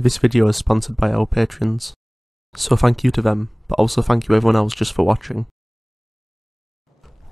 This video is sponsored by our patrons. So thank you to them, but also thank you everyone else just for watching.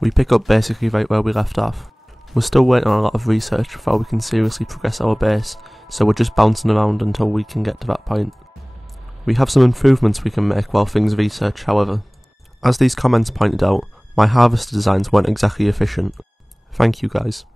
We pick up basically right where we left off. We're still waiting on a lot of research before we can seriously progress our base, so we're just bouncing around until we can get to that point. We have some improvements we can make while things research, however. As these comments pointed out, my harvester designs weren't exactly efficient. Thank you guys.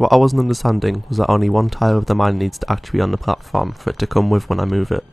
What I wasn't understanding was that only one tile of the mine needs to actually be on the platform for it to come with when I move it.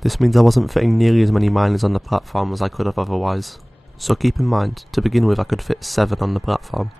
This means I wasn't fitting nearly as many miners on the platform as I could have otherwise. So keep in mind, to begin with I could fit 7 on the platform.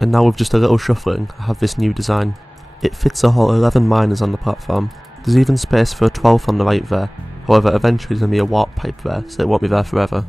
And now with just a little shuffling, I have this new design. It fits a whole 11 miners on the platform. There's even space for a 12th on the right there, however eventually there's going to be a warp pipe there, so it won't be there forever.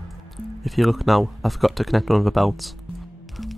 If you look now, I forgot to connect one of the belts.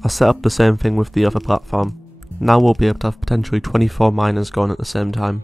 I set up the same thing with the other platform. Now we'll be able to have potentially 24 miners going at the same time.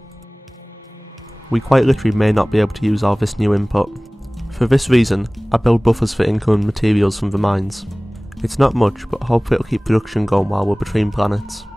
We quite literally may not be able to use all this new input. For this reason, I build buffers for incoming materials from the mines. It's not much, but hopefully it'll keep production going while we're between planets.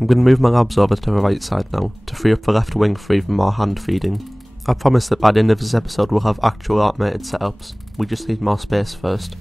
I'm going to move my labs over to the right side now, to free up the left wing for even more hand feeding. I promise that by the end of this episode we'll have actual automated setups, we just need more space first.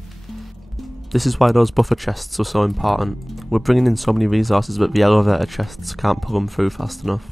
This is why those buffer chests are so important. We're bringing in so many resources but the elevator chests can't pull them through fast enough.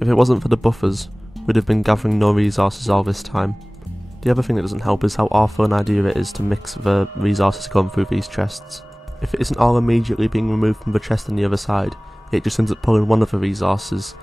If it wasn't for the buffers, we'd have been gathering no resources all this time. The other thing that doesn't help is how awful an idea it is to mix the resources going through these chests. If it isn't all immediately being removed from the chest on the other side, it just ends up pulling one of the resources.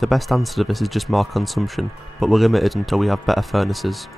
The best answer to this is just more consumption, but we're limited until we have better furnaces.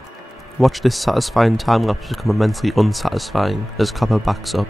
Watch this satisfying time lapse become immensely unsatisfying as copper backs up.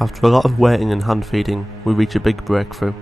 After a lot of waiting and hand feeding, we reach a big breakthrough.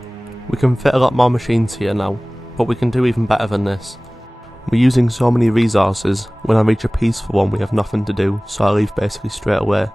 We can fit a lot more machines here now, but we can do even better than this. We're using so many resources, when I reach a peaceful one we have nothing to do, so I leave basically straight away.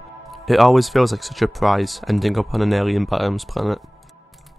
It always feels like such a prize, ending up on an alien biomes planet.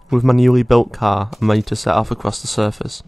With my newly built car, I'm ready to set off across the surface.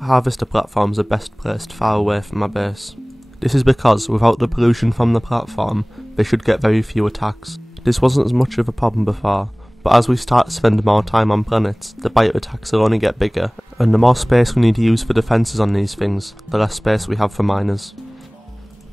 Harvester platforms are best placed far away from my base. This is because, without the pollution from the platform, they should get very few attacks. This wasn't as much of a problem before, but as we start to spend more time on planets, the bite attacks will only get bigger, and the more space we need to use for defences on these things, the less space we have for miners.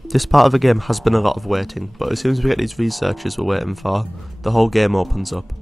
This part of the game has been a lot of waiting, but as soon as we get these researchers we're waiting for, the whole game opens up.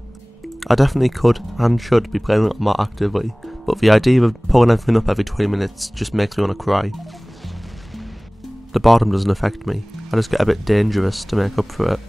I definitely could and should be playing a lot more actively, but the idea of pulling everything up every 20 minutes just makes me want to cry. The boredom doesn't affect me, I just get a bit dangerous to make up for it.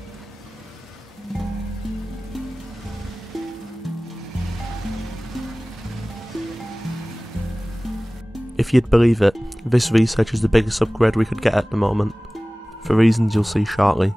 If you'd believe it, this research is the biggest upgrade we could get at the moment, for reasons you'll see shortly.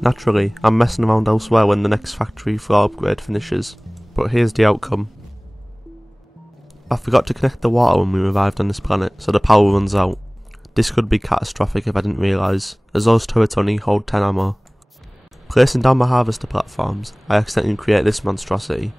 Naturally, I'm messing around elsewhere when the next factory floor upgrade finishes, but here's the outcome. I forgot to connect the water when we arrived on this planet, so the power runs out. This could be catastrophic if I didn't realise, as those turrets only hold 10 ammo. Placing down my harvester platforms, I accidentally create this monstrosity.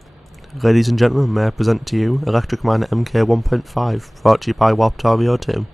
Ladies and gentlemen, may I present to you Electric Miner MK 1.5, brought to you by Warptorio 2.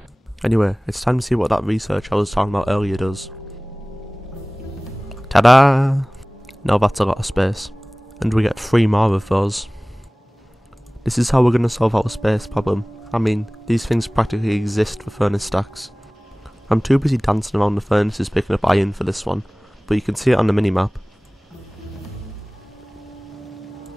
Anyway, it's time to see what that research I was talking about earlier does. Ta-da! Now that's a lot of space. And we get three more of those. This is how we're going to solve our space problem. I mean, these things practically exist for furnace stacks. I'm too busy dancing around the furnaces picking up iron for this one, but you can see it on the minimap.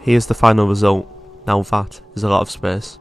Here's the final result. Now that is a lot of space.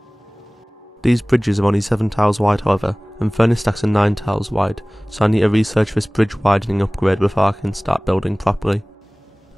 These bridges are only 7 tiles wide however, and furnace stacks are 9 tiles wide, so I need to research this bridge widening upgrade before I can start building properly.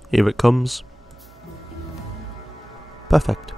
Here it comes. Perfect.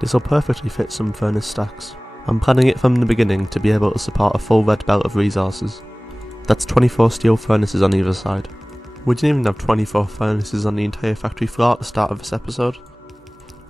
This will perfectly fit some furnace stacks. I'm planning it from the beginning to be able to support a full red belt of resources. That's 24 steel furnaces on either side. We didn't even have 24 furnaces on the entire factory floor at the start of this episode.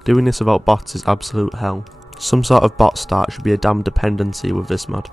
Doing this without bots is absolute hell. Some sort of bot start should be a damn dependency with this mod.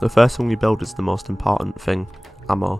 The first thing we build is the most important thing, ammo.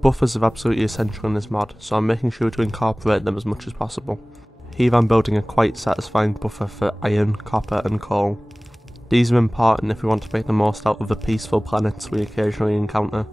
Buffers are absolutely essential in this mod, so I'm making sure to incorporate them as much as possible. Here I'm building a quite satisfying buffer for iron, copper and coal. These are important if we want to make the most out of the peaceful planets we occasionally encounter.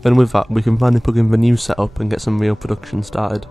Then with that, we can finally plug in the new setup and get some real production started.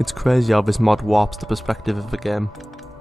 It's crazy how this mod warps the perspective of the game.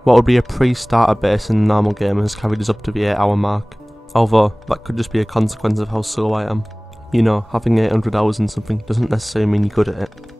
What would be a pre-starter base in a normal game has carried us up to the 8 hour mark, although that could just be a consequence of how slow I am. You know, having 800 hours in something doesn't necessarily mean you're good at it.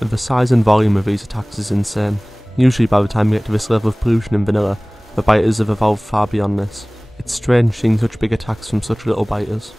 The size and volume of these attacks is insane. Usually by the time we get to this level of pollution in vanilla, the biters have evolved far beyond this. It's strange seeing such big attacks from such little biters.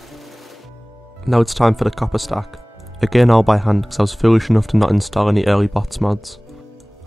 Now it's time for the copper stack. Again all by hand because I was foolish enough to not install any early bots mods.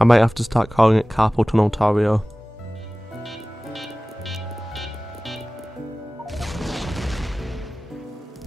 I might have to start calling it Carpal Tunnel Tario.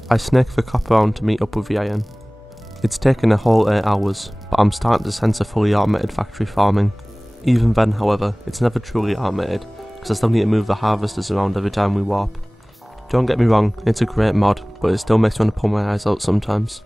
I snake the copper on to meet up with the iron. It's taken a whole 8 hours, but I'm starting to sense a fully automated factory farming. Even then however, it's never truly automated, because I still need to move the harvesters around every time we warp. Don't get me wrong, it's a great mod, but it still makes me want to pull my eyes out sometimes.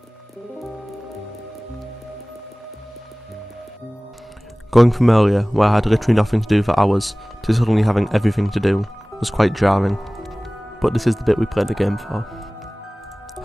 Going from earlier, where I had literally nothing to do for hours, to suddenly having everything to do, was quite jarring. But this is the bit we played the game for.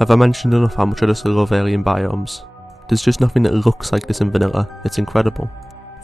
Have I mentioned enough how much I just love alien biomes? There's just nothing that looks like this in vanilla, it's incredible.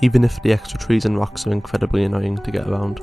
Even if the extra trees and rocks are incredibly annoying to get around.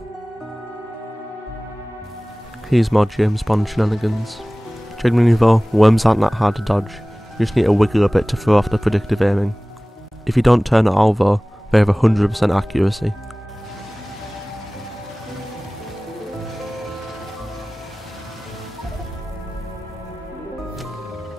Here's more James Bond shenanigans. Genuinely though, worms aren't that hard to dodge, you just need to wiggle a bit to throw off the predictive aiming. If you don't turn at all though, they have 100% accuracy.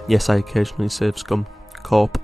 Yes, I occasionally save scum. Corp.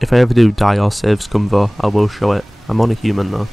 If I ever do die or save scum though, I will show it. I'm only human though.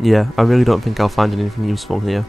Yeah, I really don't think I'll find anything useful here.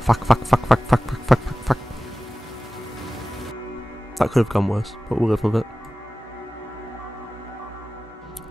Fuck, fuck, fuck, fuck, fuck, fuck, fuck, fuck, fuck. That could have gone worse, but we'll live with it.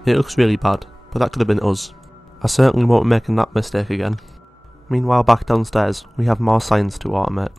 It looks really bad, but that could have been us. I certainly won't be making that mistake again. Meanwhile back downstairs, we have more signs to automate.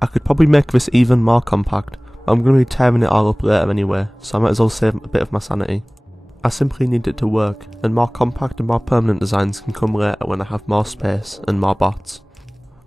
I could probably make this even more compact, but I'm going to be tearing it all up later anyway, so I might as well save a bit of my sanity. I simply need it to work, and more compact and more permanent designs can come later when I have more space and more bots.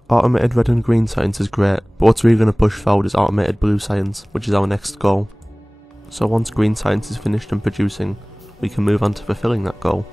Automated red and green science is great, but what's really going to push forward is automated blue science, which is our next goal. So once green science is finished and producing, we can move on to fulfilling that goal.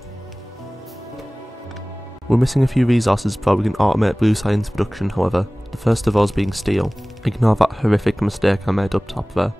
We're missing a few resources before we can automate blue science production however, the first of those being steel. Ignore that horrific mistake I made up top there.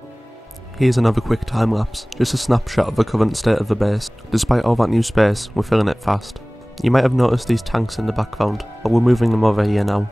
Here's another quick time lapse, just a snapshot of the current state of the base. Despite all that new space, we're filling it fast. You might have noticed these tanks in the background, but we're moving them over here now.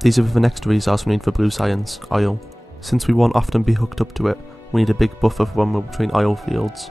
These are the next resource we need for blue science, oil. Since we won't often be hooked up to it, we need a big buffer for when we're between oil fields.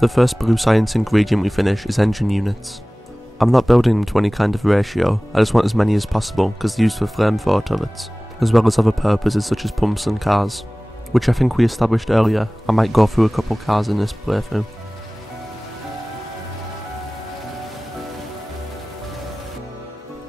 The first blue science ingredient we finish is engine units. I'm not building them to any kind of ratio, I just want as many as possible because they're used for flamethrower turrets, as well as other purposes such as pumps and cars which I think we established earlier. I might go through a couple cars in this playthrough.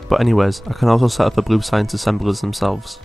But anyways, I can also set up the blue science assemblers themselves.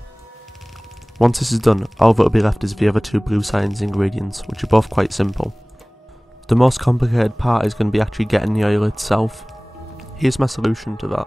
Once this is done, all that will be left is the other two blue science ingredients, which are both quite simple. The most complicated part is going to be actually getting the oil itself. Here's my solution to that.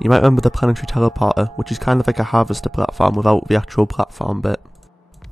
You might remember the planetary teleporter, which is kind of like a harvester platform without the actual platform bit.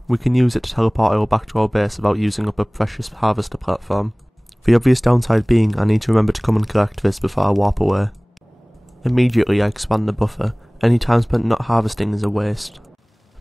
We can use it to teleport oil back to our base without using up a precious harvester platform. The obvious downside being I need to remember to come and collect this before I warp away. Immediately I expand the buffer, any time spent not harvesting is a waste.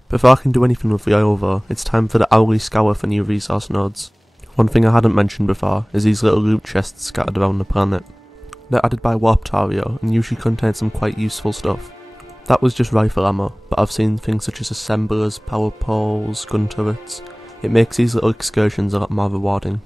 Before I can do anything with the oil though, it's time for the hourly scour for new resource nodes. One thing I hadn't mentioned before is these little loot chests scattered around the planet. They're added by Warptorio and usually contain some quite useful stuff. That was just rifle ammo, but I've seen things such as assemblers, power poles, gun turrets. It makes these little excursions a lot more rewarding.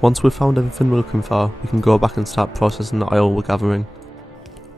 Once we've found everything we're looking for, we can go back and start processing the oil we're gathering.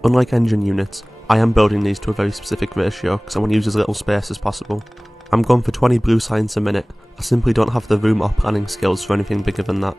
Unlike engine units, I am building these to a very specific ratio because I want to use as little space as possible. I'm going for 20 blue science a minute, I simply don't have the room or planning skills for anything bigger than that.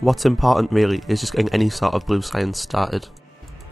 What's important really is just getting any sort of blue science started.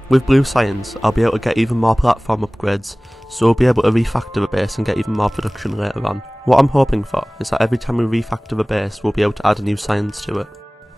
With Blue Science, I'll be able to get even more platform upgrades, so we'll be able to refactor the base and get even more production later on. What I'm hoping for is that every time we refactor the base, we'll be able to add a new science to it.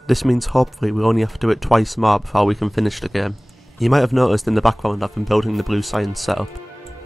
This means hopefully we'll only have to do it twice more before we can finish the game. You might have noticed in the background I've been building the blue science setup.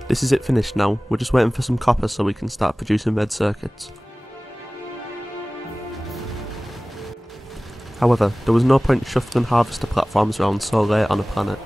This is it finished now, we're just waiting for some copper so we can start producing red circuits. However, there was no point shuffling harvester platforms around so late on a planet.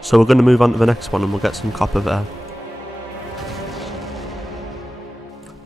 So we're going to move on to the next one and we'll get some copper there.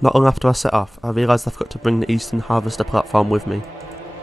Not long after I set off, I realised I've got to bring the eastern harvester platform with me.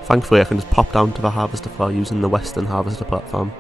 Thankfully I can just pop down to the harvester floor using the western harvester platform.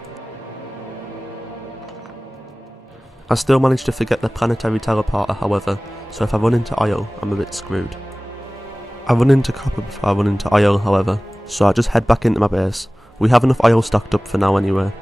I still managed to forget the planetary teleporter however, so if I run into oil, I'm a bit screwed. I run into copper before I run into oil however, so I just head back into my base. We have enough oil stocked up for now anyway.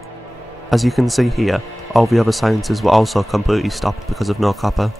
As you can see here, all the other sciences were also completely stopped because of no copper.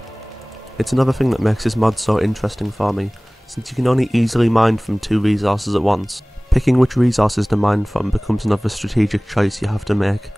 It's another thing that makes this mod so interesting for me, since you can only easily mine from two resources at once. Picking which resources to mine from becomes another strategic choice you have to make.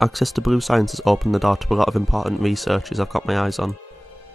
Access to blue science has opened the door to a lot of important researches I've got my eyes on.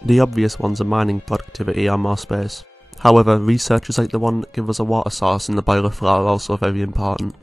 The obvious ones are mining productivity and more space. However, researchers like the one that give us a water source in the boiler floor are also very important.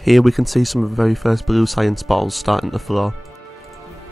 Here we can see some of the very first blue science balls starting to flow.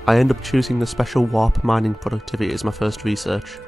I end up choosing the special warp mining productivity as my first research.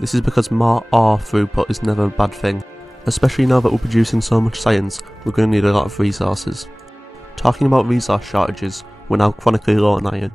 This is because more ore throughput is never a bad thing. Especially now that we're producing so much science, we're going to need a lot of resources. Talking about resource shortages, we're now chronically low on iron.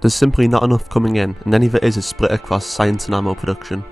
There's simply not enough coming in, and any that is is split across science and ammo production.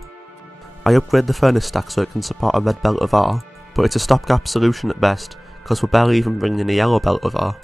I upgrade the furnace stack so it can support a red belt of ore, but it's a stopgap solution at best, because we're barely even bringing a yellow belt of ore.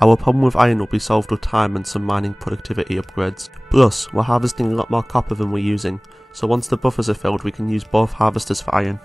Our problem with iron will be solved with time and some mining productivity upgrades. Plus, we're harvesting a lot more copper than we're using, so once the buffers are filled we can use both harvesters for iron.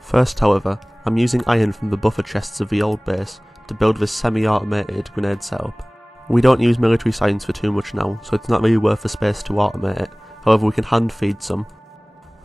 First however, I'm using iron from the buffer chests of the old base to build this semi-automated grenade setup. We don't use military science for too much now, so it's not really worth the space to automate it, however we can hand feed some.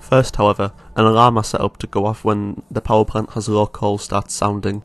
First however, an alarm is set up to go off when the power plant has low coal starts sounding.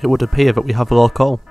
It would appear that we have low coal.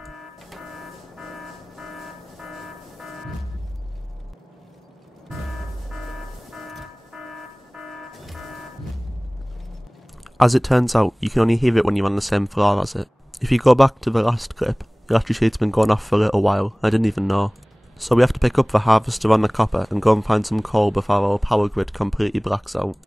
As it turns out, you can only hear it when you're on the same floor as it. If you go back to the last clip, see it's been going off for a little while, I didn't even know. So we have to pick up the harvester on the copper and go and find some coal before our power grid completely blacks out.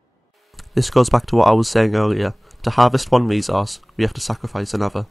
This goes back to what I was saying earlier, to harvest one resource, we have to sacrifice another.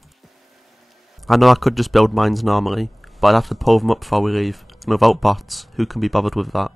I know I could just build mines normally, but I'd have to pull them up before we leave, and without bots, who can be bothered with that?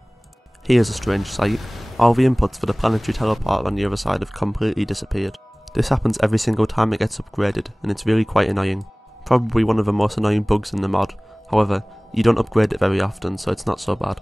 Here's a strange sight. All the inputs for the planetary teleporter on the other side have completely disappeared. This happens every single time it gets upgraded, and it's really quite annoying. Probably one of the most annoying bugs in the mod, however, you don't upgrade it very often, so it's not so bad.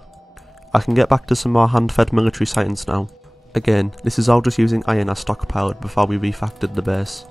I can get back to some more hand-fed military science now. Again, this is all just using iron as stockpiled before we refactored the base.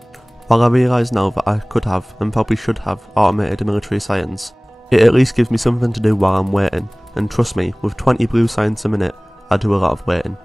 While I realise now that I could have, and probably should have, automated military science, it at least gives me something to do while I'm waiting, and trust me, with 20 blue science a minute, I do a lot of waiting.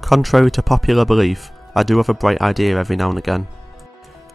Contrary to popular belief, I do have a bright idea every now and again.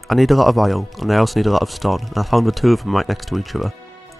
I need a lot of oil, and I also need a lot of stone, and I found the two of them right next to each other.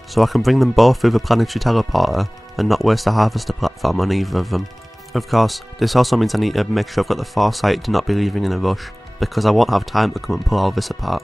So I can bring them both through the planetary teleporter, and not waste a harvester platform on either of them. Of course, this also means I need to make sure I've got the foresight to not be leaving in a rush, because I won't have time to come and pull all this apart.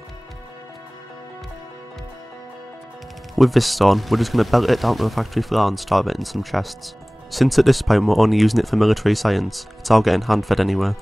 With this stone, we're just going to belt it down to the factory floor and store it in some chests. Since at this point we're only using it for military science, it's all getting hand fed anyway.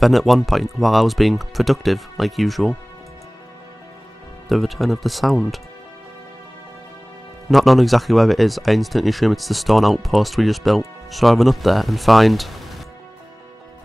Then at one point, while I was being productive, like usual, the return of the sound. Not knowing exactly where it is, I instantly assume it's the stone outpost we just built, so I run up there and find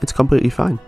it's completely fine.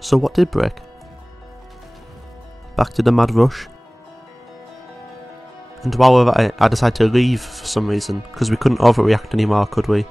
So what did break? Back to the mad rush. And while I, I decided to leave for some reason, because we couldn't overreact anymore, could we?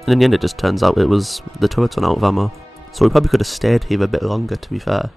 And in the end it just turns out it was the turret on out of ammo. So we probably could have stayed here a bit longer to be fair.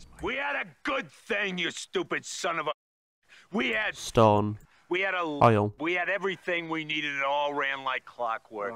We had a good thing, you stupid son of a... We had... Stone. We had a... Oil. We had everything we needed. It all ran like clockwork.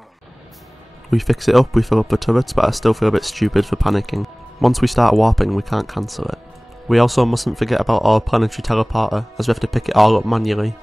We fix it up, we fill up the turrets, but I still feel a bit stupid for panicking. Once we start warping, we can't cancel it. We also mustn't forget about our planetary teleporter, as we have to pick it all up manually.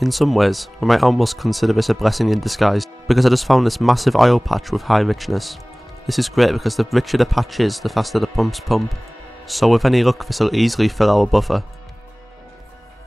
In some ways, we might almost consider this a blessing in disguise, because I just found this massive oil patch with high richness. This is great because the richer the patch is, the faster the pumps pump. so with any luck this will easily fill our buffer.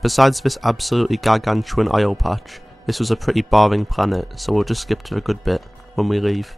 Besides this absolutely gargantuan oil patch, this was a pretty boring planet, so we'll just skip to the good bit when we leave.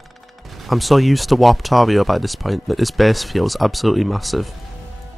I'm so used to Warptorio by this point that this base feels absolutely massive.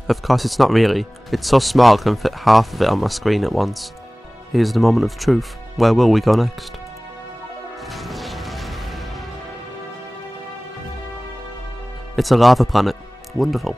Of course it's not really, it's so small I can fit half of it on my screen at once. Here's the moment of truth, where will we go next? It's a lava planet. Wonderful.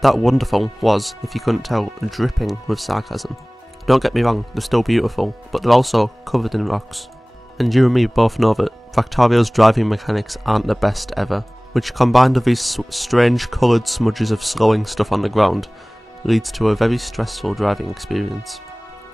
That wonderful was, if you couldn't tell, dripping with sarcasm. Don't get me wrong, they're still beautiful, but they're also covered in rocks. And you and me both know that Factorio's driving mechanics aren't the best ever, which combined with these strange coloured smudges of slowing stuff on the ground, leads to a very stressful driving experience.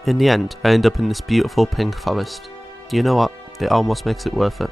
In the end, I end up in this beautiful pink forest. You know what, it almost makes it worth it.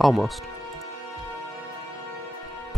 Almost.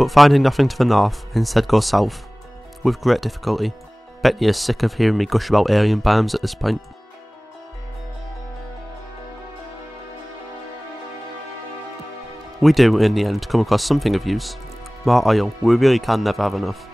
But finding nothing to the north, instead go south, with great difficulty. Bet you're sick of hearing me gush about alien biomes at this point. We do, in the end, come across something of use. More oil, we really can never have enough.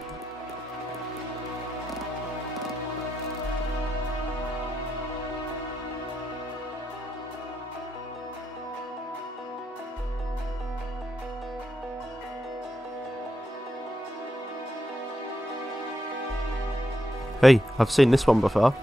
Hey, I've seen this one before.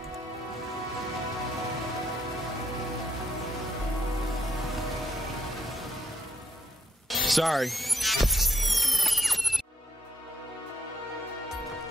Sorry.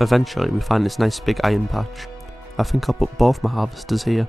Eventually we find this nice big iron patch. I think I'll put both my harvesters here.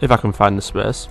If I can find the space.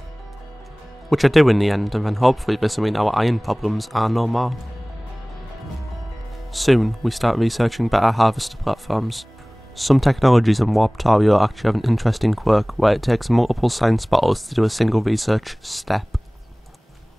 Which I do in the end, and then hopefully this will mean our iron problems are no more. Soon, we start researching better harvester platforms. Some technologies in Warptorio actually have an interesting quirk where it takes multiple science bottles to do a single research step.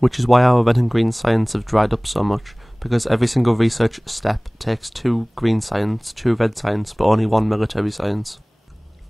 Which is why our red and green science have dried up so much, because every single research step takes two green science, two red science, but only one military science.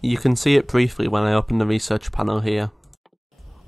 You can see it briefly when I open the research panel here.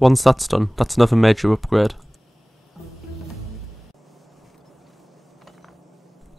Once that's done, that's another major upgrade.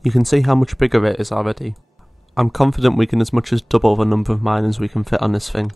You can see how much bigger it is already. I'm confident we can as much as double the number of miners we can fit on this thing.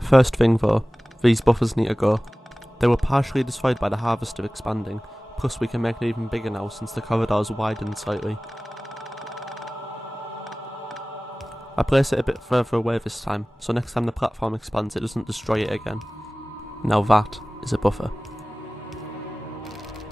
First thing though, these buffers need to go. They were partially destroyed by the harvester expanding, plus we can make it even bigger now since the corridors widened slightly. I place it a bit further away this time, so next time the platform expands it doesn't destroy it again. Now that is a buffer.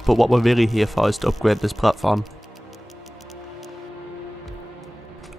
But what we're really here for is to upgrade this platform.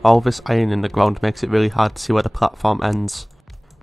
All this iron in the ground makes it really hard to see where the platform ends.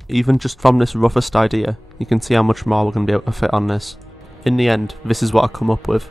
Even just from this roughest idea, you can see how much more we're going to be able to fit on this. In the end, this is what I come up with.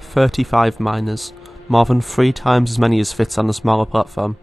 35 miners, more than 3 times as many as fits on the smaller platform.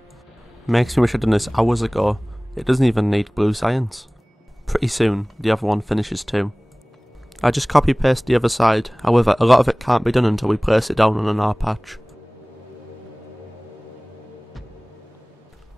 Makes me wish I'd done this hours ago, it doesn't even need blue science. Pretty soon, the other one finishes too. I just copy paste the other side, however a lot of it can't be done until we place it down on an ore patch.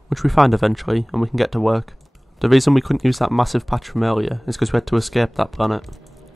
Which we find eventually, and we can get to work. The reason we couldn't use that massive patch from earlier is because we had to escape that planet.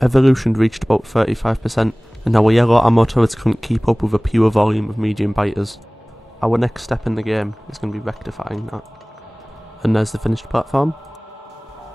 Evolution reached about 35%, and our yellow ammo turrets couldn't keep up with a pure volume of medium biters. Our next step in the game is going to be rectifying that. And there's the finished platform.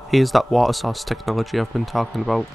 Here's that water source technology I've been talking about.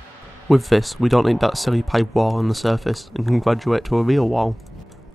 With this, we don't need that silly pipe wall on the surface, and can graduate to a real wall.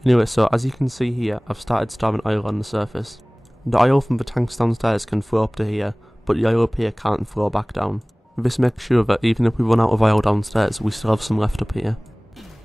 Anyway, so as you can see here, I've started storing oil on the surface. The oil from the tanks downstairs can flow up to here, but the oil up here can't flow back down. This makes sure that even if we run out of oil downstairs, we still have some left up here.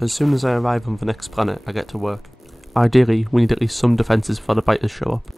As soon as I arrive on the next planet, I get to work. Ideally, we need at least some defences before the biters show up.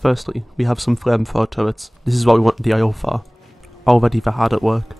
Firstly, we have some flamethrower turrets. This is what we want the oil for. Already they're hard at work.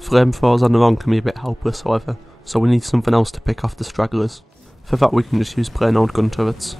Flamethrowers on their own can be a bit helpless however, so we need something else to pick off the stragglers. For that we can just use plain old gun turrets.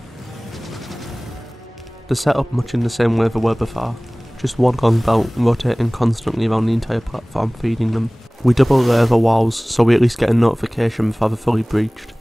They're set up much in the same way they were before, just one long belt rotating constantly around the entire platform feeding them. We double layer the walls so we at least get a notification before they're fully breached.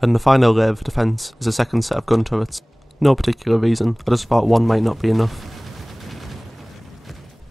And the final layer of defence is a second set of gun turrets. No particular reason, I just thought one might not be enough.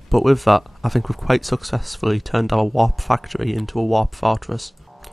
But with that, I think we've quite successfully turned our warp factory into a warp fortress.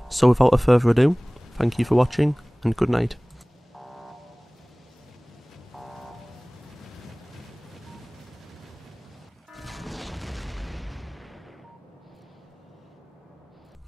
So without further ado, thank you for watching and good night.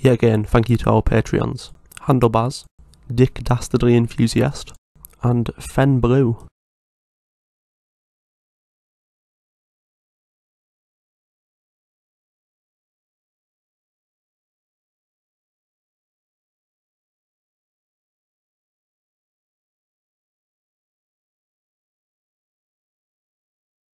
Yet again, thank you to our Patreons, Handlebars, Dick Dastardly Enthusiast, and Fen Blue.